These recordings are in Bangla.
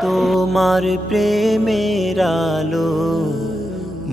তোমার প্রেমের আলো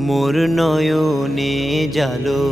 মোর নয়নে জালো।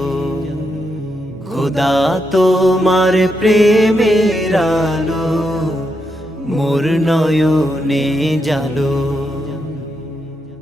খোদা তোমার প্রেমের আলো মোর নয়নে জালো।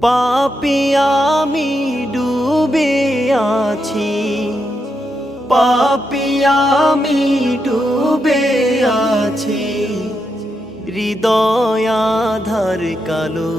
পাপি আমি ডুবে আছি পাপি আমি ডুবে হৃদয় আধার কালো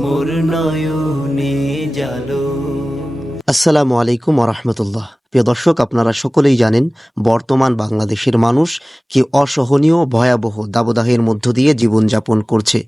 মোর নয়নে জালো। আসসালামু আলাইকুম রহমতুল্লাহ। প্রিয় দর্শক, আপনারা সকলেই জানেন বর্তমান বাংলাদেশের মানুষ কি অসহনীয়, ভয়াবহ দাবদাহের মধ্য দিয়ে জীবনযাপন করছে।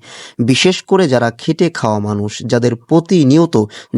বিশেষ করে যারা খেটে খাওয়া মানুষ, যাদের প্রতিনিয়ত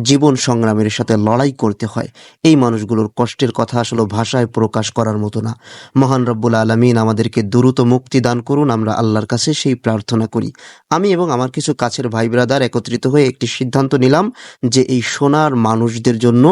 জীবন সংগ্রামের সাথে লড়াই করতে হয়, এই মানুষগুলোর কষ্টের কথা আসলে ভাষায় প্রকাশ করার মতো না। মহান রব্বুল আলমিন আমাদেরকে দ্রুত মুক্তি দান করুন, আমরা আল্লাহর কাছে সেই প্রার্থনা করি। আমি এবং আমার কিছু কাছের ভাই ব্রাদার একত্রিত হয়ে একটি সিদ্ধান্ত নিলাম যে এই সোনার মানুষদের জন্য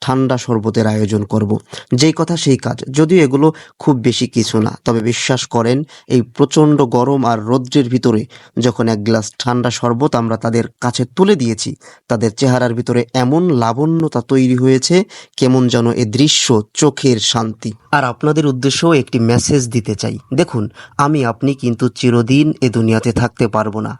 ঠান্ডা শরবতের আয়োজন করব। যেই কথা সেই কাজ। যদিও এগুলো খুব বেশি কিছু না, তবে বিশ্বাস করেন, এই প্রচণ্ড গরম আর রৌদ্রের ভিতরে যখন এক গ্লাস ঠান্ডা শরবত আমরা তাদের কাছে তুলে দিয়েছি, তাদের চেহারার ভিতরে এমন লাবণ্যতা তৈরি হয়েছে, কেমন যেন এ দৃশ্য চোখের শান্তি। আর আপনাদের উদ্দেশ্যেও একটি মেসেজ দিতে চাই। দেখুন, আমি, আপনি কিন্তু চিরদিন এ দুনিয়াতে থাকতে পারব না।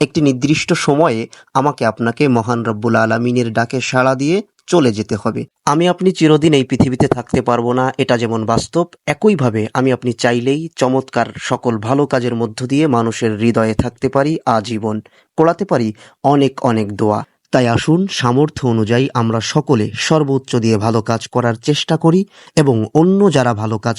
একটি নির্দিষ্ট সময়ে আমাকে আপনাকে মহান রব্বুল আলমিনের ডাকে সাড়া দিয়ে চলে যেতে হবে। আমি আপনি চিরদিন এই পৃথিবীতে থাকতে পারব না। এটা যেমন বাস্তব, একইভাবে আমি আপনি চাইলেই চমৎকার সকল ভালো কাজের মধ্য দিয়ে মানুষের হৃদয়ে থাকতে পারি, আজীবন কোলাতে পারি অনেক অনেক দোয়া। তাই আসুন, সামর্থ্য অনুযায়ী আমরা সকলে সর্বোচ্চ দিয়ে ভালো কাজ করার চেষ্টা করি এবং অন্য যারা ভালো কাজ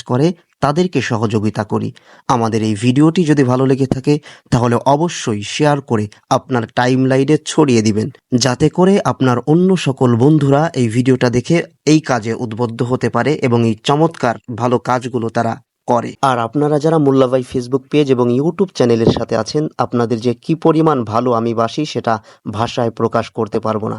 করে তাদেরকে সহযোগিতা করি। আমাদের এই ভিডিওটি যদি ভালো লেগে থাকে, তাহলে অবশ্যই শেয়ার করে আপনার টাইম লাইনে ছড়িয়ে দিবেন। যাতে করে আপনার অন্য সকল বন্ধুরা এই ভিডিওটা দেখে এই কাজে উদ্বুদ্ধ হতে পারে এবং এই চমৎকার ভালো কাজগুলো তারা করে। আর আপনারা যারা মোল্লাভাই ফেসবুক পেজ এবং ইউটিউব চ্যানেলের সাথে আছেন, আপনাদের যে কি পরিমাণ ভালো আমি বাসি সেটা ভাষায় প্রকাশ করতে পারব না।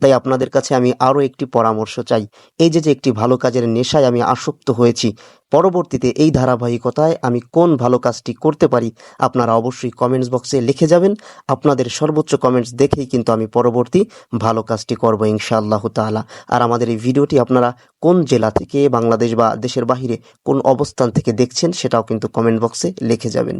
তাই আপনাদের কাছে আমি আরও একটি পরামর্শ চাই। এই যে যে একটি ভালো কাজের নেশায় আমি আসক্ত হয়েছি পরবর্তীতে এই ধারাবাহিকতায় আমি কোন ভালো কাজটি করতে পারি আপনারা অবশ্যই কমেন্টস বক্সে লিখে যাবেন। আপনাদের সর্বোচ্চ কমেন্টস দেখেই কিন্তু আমি পরবর্তী ভালো কাজটি করব ইনশাআল্লাহ তালা আর আমাদের এই ভিডিওটি আপনারা কোন জেলা থেকে, বাংলাদেশ বা দেশের বাহিরে কোন অবস্থান থেকে দেখছেন সেটাও কিন্তু কমেন্ট বক্সে লিখে যাবেন।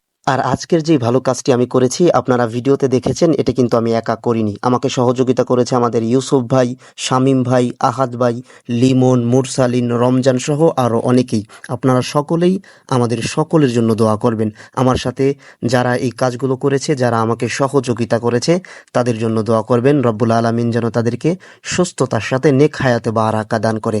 আর আজকের যে ভালো কাজটি আমি করেছি, আপনারা ভিডিওতে দেখেছেন, এটা কিন্তু আমি একা করিনি। আমাকে সহযোগিতা করেছে আমাদের ইউসুফ ভাই, শামীম ভাই, আহাদ ভাই, লিমন, মুরসালিন, রমজান সহ আরও অনেকেই। আপনারা সকলেই আমাদের সকলের জন্য দোয়া করবেন। আমার সাথে যারা এই কাজগুলো করেছে, যারা আমাকে সহযোগিতা করেছে, তাদের জন্য দোয়া করবেন। রব্বুল আলমিন যেন তাদেরকে সুস্থতার সাথে নেক হায়াতে বা আরাকা দান করে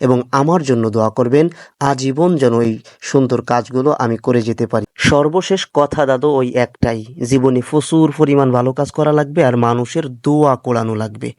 এবং আমার জন্য দোয়া করবেন। আজীবন যেন এই সুন্দর কাজগুলো আমি করে যেতে পারি। সর্বশেষ কথা দাদু ওই একটাই। জীবনে প্রচুর পরিমাণ ভালো কাজ করা লাগবে আর মানুষের দোয়া কোড়ানো লাগবে।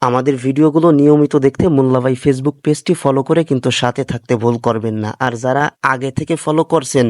আমাদের ভিডিওগুলো নিয়মিত দেখতে মোল্লাভাই ফেসবুক পেজটি ফলো করে কিন্তু সাথে থাকতে ভুল করবেন না। আর যারা আগে থেকে ফলো করছেন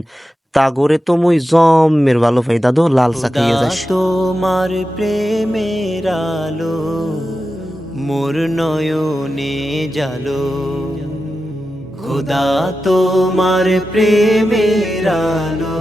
তা গড়ে তো মুই জমের ভালো ভাই দাদু লাল চাকিয়ে যাস। তোমার প্রেমের আলো মোর নয়নে জালো। খোদা তোমার প্রেমের আলো,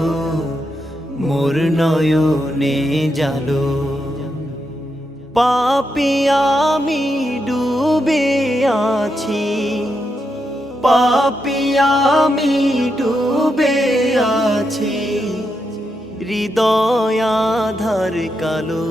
মোর নয়নে জালো। পাপি আমি ডুবে আছি, পাপি আমি ডুবে আছি, হৃদয় আধার কালো,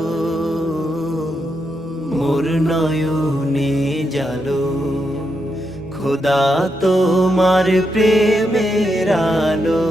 মোর নয়নে জালো। খোদা তোমার প্রেমের আলো,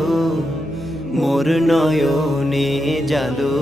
মোর নয়নে জালো।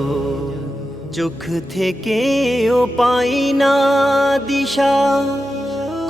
চোখ থেকে ও পাই না দিশা,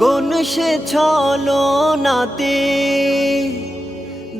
কোন সে ছলো নাতে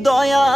দয়া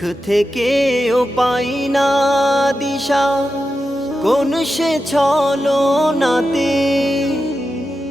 চোখ থেকে ও পাই না দিশা। কোন সে ছলো নাতে,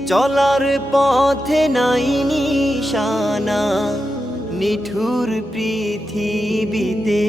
চলার পথে নাই নিশানা। নিঠুর পৃথিবীতে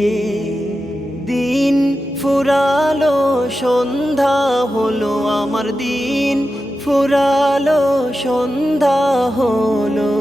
দিন ফুরালো, সন্ধ্যা হলো আমার দিন। ফুরালো, সন্ধ্যা হলো,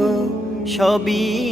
সবই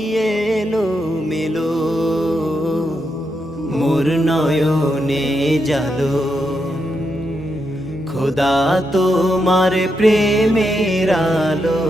নয়নে জালো। খোদা তোমার প্রেমের আলো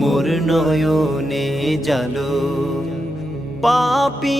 মোর নয়নে জালো। পাপি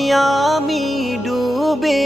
আমি ডুবে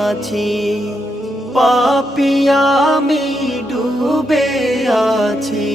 আছি, পাপি আমি ডুবে আছি,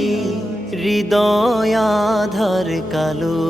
হৃদয় আধার কালো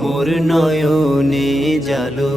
মোর নয়নে জালো।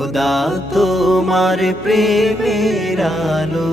খোদা তোমার প্রেমের আলো,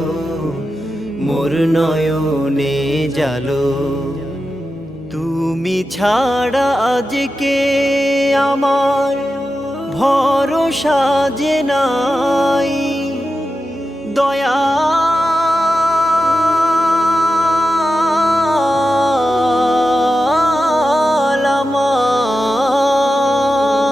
মোর নয়নে জালো। তুমি ছাড়া আজকে আমার ভরসা যে নাই। দয়া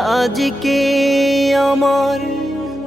আজকে আমার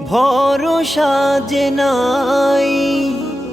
ভরসা যে নাই।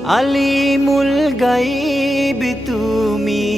আলিমুল গাইব তুমি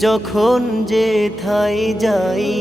যখন যে থাই যাই।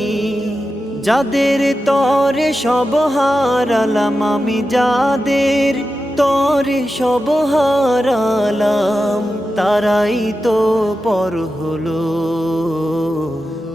যাদের তরে সব হারালাম, আমি যাদের তরে সব হারালাম, তারাই তো পর হলো।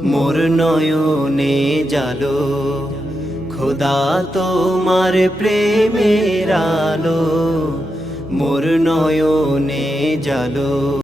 মোর নয়নে জালো খোদা তোমার প্রেমের আলো মোর নয়নে জালো।